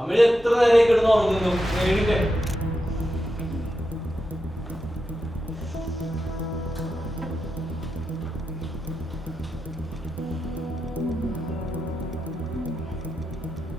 അമിൽ എത്ര നേരം കിടന്ന് ഉറങ്ങുന്നു? എഴുന്നേറ്റ്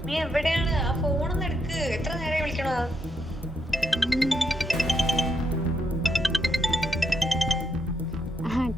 നീ എവിടെയാണ്? ആ ഫോണൊന്ന് എടുക്ക്. എത്ര നേരം വിളിക്കണോ?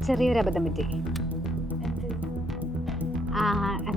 ചെറിയൊരു അബദ്ധം പറ്റി. ആ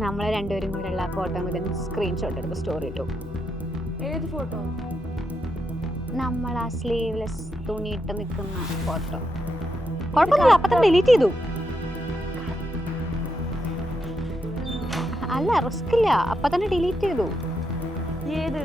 നമ്മളെ രണ്ടുപേരും കൂടെയുള്ള ഫോട്ടോ മുതൽ സ്ക്രീൻഷോട്ട് എടുത്ത് സ്റ്റോറി ഇട്ടു. ഏത് ഫോട്ടോ? നമ്മൾ ആ സ്ലീവ്ലെസ് തുണിയിട്ട് നിൽക്കുന്ന ഫോട്ടോ. കുഴപ്പമൊന്നുമില്ല അപ്പൊ തന്നെ ഡിലീറ്റ് ചെയ്തു. അല്ല റിസ്ക് ഇല്ല അപ്പൊ തന്നെ ഡിലീറ്റ് ചെയ്തു. ഏത്?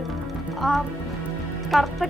ആ കറുത്ത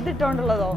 ഇതിട്ടോണ്ടുള്ളതോ?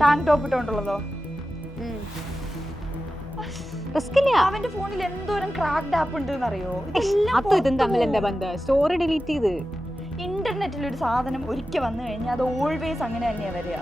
ടാങ്ക് ടോപ്പ് ഇട്ടോണ്ടുള്ളതോ? റിസ്ക് ഇല്ല. അവന്റെ ഫോണിൽ എന്തോരം ക്രാക്ഡ് ആപ്പ് ഉണ്ട് എന്നറിയോ ഇതെല്ലാം ഇതും തമ്മിൽ എന്താ ബന്ധം? സ്റ്റോറി ഡിലീറ്റ് ചെയ്ത്. ഇന്റർനെറ്റിൽ ഒരു സാധനം ഒരിക്കൽ വന്നു കഴിഞ്ഞാൽ അത് ഓൾവേസ് അങ്ങനെ തന്നെയാ വരിക.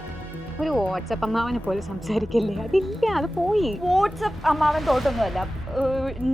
ഒരു വാട്സപ്പ് അമ്മാവനെ പോലെ സംസാരിക്കല്ലേ? അതില്ല അത് പോയി. വാട്സപ്പ് അമ്മാവൻ തോട്ടൊന്നുമല്ല.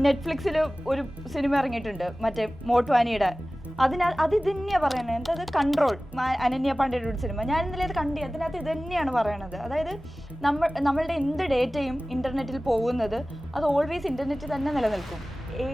നെറ്റ്ഫ്ലിക്സിൽ ഒരു സിനിമ ഇറങ്ങിയിട്ടുണ്ട് മറ്റേ മോട്ട്വാനിയുടെ. അതിനകത്ത് അത് ഇത് തന്നെയാണ് പറയണത് എന്തത് കൺട്രോൾ. അനന്യ പാണ്ഡ്യയുടെ ഒരു സിനിമ. ഞാൻ ഇന്നലെ അത് കണ്ടി അതിനകത്ത് ഇത് തന്നെയാണ് പറയണത്. അതായത് നമ്മൾ നമ്മളുടെ എന്ത് ഡേറ്റയും ഇന്റർനെറ്റിൽ പോകുന്നത് അത് ഓൾവേസ് ഇന്റർനെറ്റിൽ തന്നെ നിലനിൽക്കും. ഈ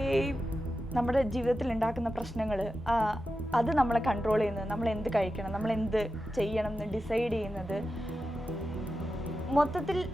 നമ്മുടെ ജീവിതത്തിൽ ഉണ്ടാക്കുന്ന പ്രശ്നങ്ങൾ അത് നമ്മളെ കൺട്രോൾ ചെയ്യുന്നത് നമ്മൾ എന്ത് കഴിക്കണം നമ്മൾ എന്ത് ചെയ്യണം എന്ന് ഡിസൈഡ് ചെയ്യുന്നത്. മൊത്തത്തിൽ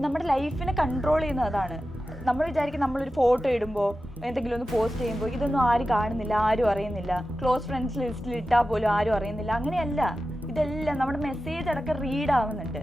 നമ്മുടെ ലൈഫിനെ കൺട്രോൾ ചെയ്യുന്ന അതാണ്. നമ്മൾ വിചാരിക്കും നമ്മളൊരു ഫോട്ടോ ഇടുമ്പോൾ എന്തെങ്കിലും ഒന്ന് പോസ്റ്റ് ചെയ്യുമ്പോൾ ഇതൊന്നും ആരും കാണുന്നില്ല ആരും അറിയുന്നില്ല. ക്ലോസ് ഫ്രണ്ട്സ് ലിസ്റ്റിൽ ഇട്ടാൽ പോലും ആരും അറിയുന്നില്ല. അങ്ങനെയല്ല. ഇതെല്ലാം നമ്മുടെ മെസ്സേജ് അടക്കം റീഡ് ആവുന്നുണ്ട്.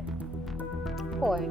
പോയി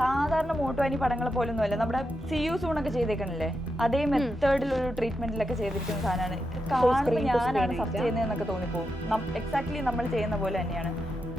സാധാരണ മോട്ടുവാനി പടങ്ങൾ പോലൊന്നും അല്ല നമ്മുടെ സി യു സൂണൊക്കെ ഒക്കെ ചെയ്തേക്കണില്ലേ? അതേ മെത്തേഡിൽ ഒരു ട്രീറ്റ്മെന്റിലൊക്കെ ചെയ്തിരിക്കുന്ന സാധനമാണ്. കാണുമ്പോൾ ഞാനാണ് സെർച്ച്? ചെയ്യുന്നതെന്നൊക്കെ തോന്നിപ്പോകും എക്സാക്ട്ലി നമ്മൾ ചെയ്യുന്ന പോലെ തന്നെയാണ്.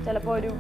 ചിലപ്പോൾ ഒരു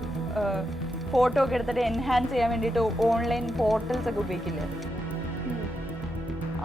ഫോട്ടോ ഒക്കെ എടുത്തിട്ട് എൻഹാൻസ് ചെയ്യാൻ വേണ്ടിയിട്ട് ഓൺലൈൻ പോർട്ടൽസ് ഒക്കെ ഉപയോഗിക്കില്ലേ?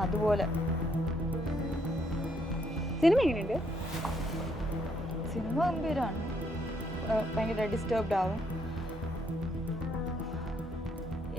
അതുപോലെ. സിനിമ എങ്ങനെയുണ്ട്? സിനിമ ഗംഭീരമാണ് ഭയങ്കര ഡിസ്റ്റർബ്ഡ് ആവും.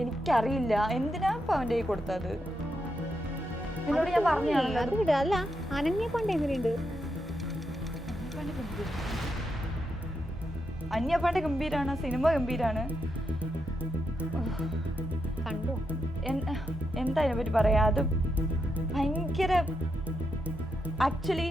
എനിക്കറിയില്ല. എന്തിനാ ഇപ്പൊ അവന്റെ കൈ കൊടുത്തത്? എന്നോട് ഞാൻ പറഞ്ഞു അത് വിട്. അല്ല അനന്യ പണ്ട് എങ്ങനെയുണ്ട്? അന്യപ്പാണ്ട് ഗംഭീരാണ് സിനിമ ഗംഭീരാണ്. കണ്ടു? എന്താ അതിനെ പറ്റി പറയാ? അത് ഭയങ്കര ആക്ച്വലി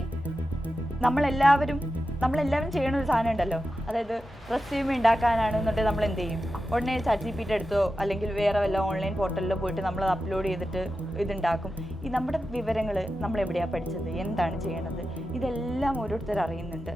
നമ്മളെല്ലാവരും നമ്മളെല്ലാവരും ചെയ്യണ ഒരു സാധനം ഉണ്ടല്ലോ. അതായത് റെസ്യൂമ് ഉണ്ടാക്കാനാണ് എന്നിട്ട് നമ്മൾ എന്ത് ചെയ്യും? ഉടനെ ചാറ്റ് ജി പി ടി എടുത്തോ അല്ലെങ്കിൽ വേറെ വല്ല ഓൺലൈൻ പോർട്ടലിലോ പോയിട്ട് നമ്മൾ അപ്ലോഡ് ചെയ്തിട്ട് ഇതുണ്ടാക്കും. ഈ നമ്മുടെ വിവരങ്ങൾ നമ്മൾ എവിടെയാണ് പഠിച്ചത്? എന്താണ് ചെയ്യണത്? ഇതെല്ലാം ഓരോരുത്തർ അറിയുന്നുണ്ട്.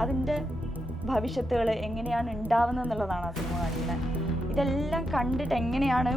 അതിന്റെ ഭവിഷ്യത്തുകൾ എങ്ങനെയാണ് ഉണ്ടാവുന്നത് എന്നുള്ളതാണ് ആ സിനിമ ഇതെല്ലാം കണ്ടിട്ട് എങ്ങനെയാണ്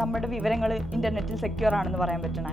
നമ്മുടെ വിവരങ്ങൾ ഇന്റർനെറ്റിൽ സെക്യൂർ ആണെന്ന് പറയാൻ പറ്റണേ?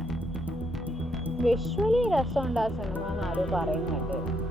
വിഷ്വലി രസമുണ്ട് ആ സിനിമ ആരോ പറയുന്നുണ്ട്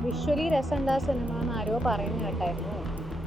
വിഷ്വലി രസം ആ സിനിമ എന്ന് ആരോ പറയുന്ന കേട്ടായിരുന്നു.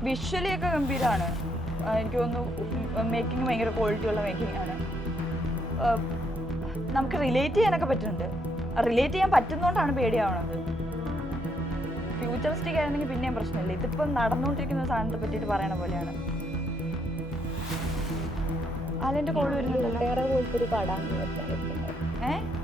വിഷ്വലി ഒക്കെ ഗംഭീരമാണ് എനിക്ക് തോന്നുന്നു മേക്കിംഗ് ഭയങ്കര ക്വാളിറ്റി ഉള്ള മേക്കിംഗ് ആണ്. നമുക്ക് റിലേറ്റ് ചെയ്യാനൊക്കെ പറ്റുന്നുണ്ട്. റിലേറ്റ് ചെയ്യാൻ പറ്റുന്നോണ്ടാണ് പേടിയാവണത്. ഫ്യൂച്ചറിസ്റ്റിക് ആയിരുന്നെങ്കിൽ പിന്നെയും പ്രശ്നമില്ല. ഇതിപ്പം നടന്നുകൊണ്ടിരിക്കുന്ന സാധനത്തെ പറ്റിയിട്ട് പറയണ പോലെയാണ്. അലന്റെ കോൾ വരുന്നുണ്ടല്ലോ. ഏ?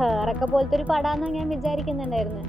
വേറൊക്കെ പോലത്തെ ഒരു പടാന്ന് ഞാൻ വിചാരിക്കുന്നുണ്ടായിരുന്നു.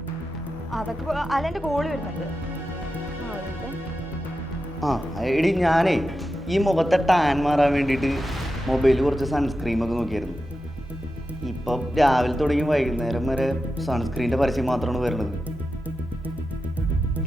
അതൊക്കെ അല്ല ആ എടി ഞാനേ ഈ മുഖത്തെ ടാൻ മാറാൻ വേണ്ടിയിട്ട് മൊബൈലിൽ കുറച്ച് സൺസ്ക്രീം ഒക്കെ നോക്കിയായിരുന്നു. ഇപ്പൊ രാവിലെ തുടങ്ങി വൈകുന്നേരം വരെ സൺസ്ക്രീനിന്റെ പരസ്യം മാത്രമാണ് വരുന്നത്.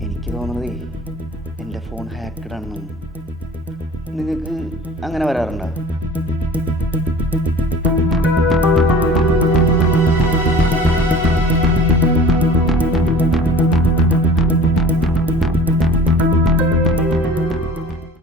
എനിക്ക് തോന്നുന്നതേ എന്റെ ഫോൺ ഹാക്ക്ഡ് ആണെന്ന്. നിങ്ങൾക്ക് അങ്ങനെ വരാറുണ്ടോ?